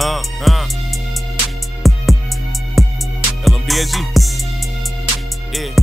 Uh, uh. LMBSG. Yeah.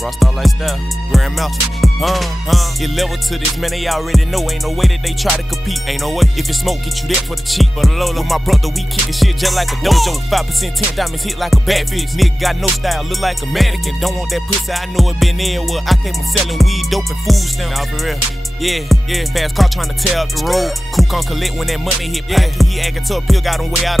Rockstar lifestyle. Grandmaster. Uh, uh, it level to this, man, they already know. Ain't no way that they try to compete. Ain't no way. If it smoke, get you that for the cheap. But low, with my brother, we kickin' shit just like a dojo. 5% 10 diamonds hit like a bad fix. Nigga got no style, look like a mannequin. Don't want that pussy, I know it been there. Well, I came from selling weed, dope, and food stamps. Nah, for real. Yeah, yeah. Fast car trying to tear up the road. Cook on collect when that money hit pocket. He acting tough, pill got him way out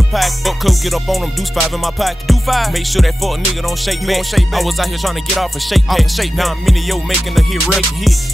of pocket. Up close, get up on him, deuce five in my pocket. Do five. Make sure that fuck nigga don't shake back. Won't shake back. I was out here trying to get off a shake off a shake Now I'm in the yo making a hit, making hits.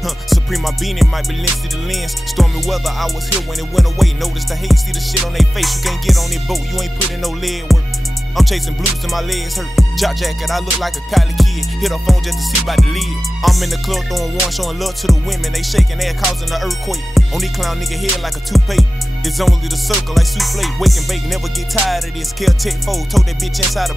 Huh, Supreme, my beanie might be lens to the lens. Stormy weather, I was here when it went away. Notice the hate, see the shit on their face. You can't get on their boat, you ain't putting no leg work. I'm chasing blues till my legs hurt. Jock jacket, I look like a Kylie kid. Hit a phone just to see by the lid. I'm in the club throwing one, showing love to the women. They shaking their causing an earthquake. On these clown nigga head like a toupee. It's only the circle like souffle. Wake and bake, never get tired of this. Kel-Tec fold, told that bitch inside a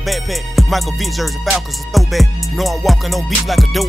backpack. Michael Vick jersey, Falcons a throwback. Know I'm walking on beat like a dough.